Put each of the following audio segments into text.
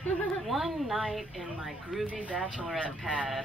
One night in my groovy bachelorette pad.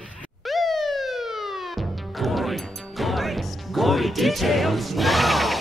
Gory, gory, gory details now!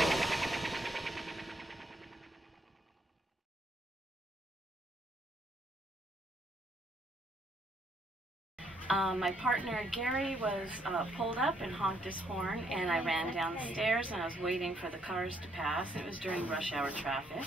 Um, my partner Gary was uh, pulled up and honked his horn, and I ran downstairs and I was waiting for the cars to pass. It was during rush hour traffic.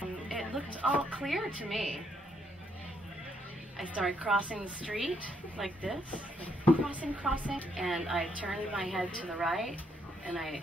Um, it looked all clear to me. I started crossing the street like this, like crossing, crossing, and I turned my head to the right and I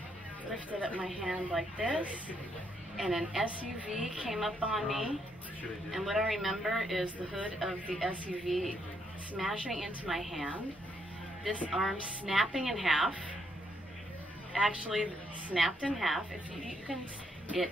lifted up my hand like this, and an SUV came up on me. And what I remember is the hood of the SUV smashing into my hand, this arm snapping in half, actually snapped in half. If you, you can, it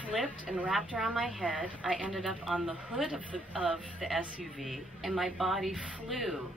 flipped and wrapped around my head. I ended up on the hood of the, of the SUV and my body flew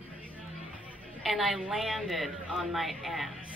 and I landed on my ass,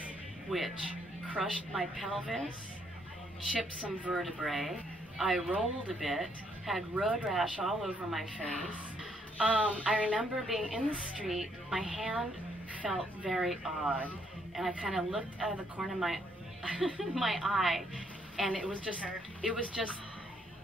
which crushed my pelvis, chipped some vertebrae. I rolled a bit, had road rash all over my face. Um, I remember being in the street, my hand felt very odd, and I kind of looked out of the corner of my my eye, and it was just it was just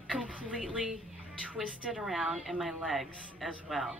completely twisted around in my legs as well.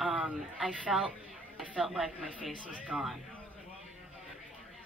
Um, I felt I felt like my face was gone,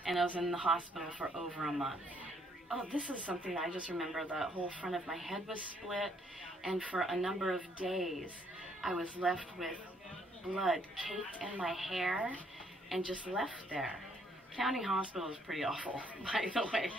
and I was in the hospital for over a month. Oh, this is something I just remember. The whole front of my head was split, and for a number of days, I was left with blood caked in my hair and just left there. County Hospital is pretty awful, by the way.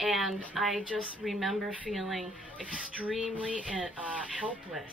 And I just remember feeling extremely uh, helpless,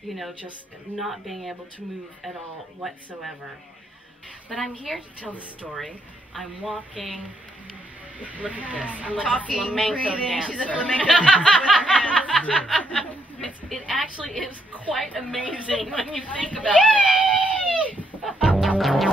you know, just not being able to move at all whatsoever. But I'm here to tell the story. I'm walking. Look at this. I'm like Talking, a flamenco breathing. dancer. She's a flamenco dancer with her hands. It's, it actually is quite amazing when you think about it.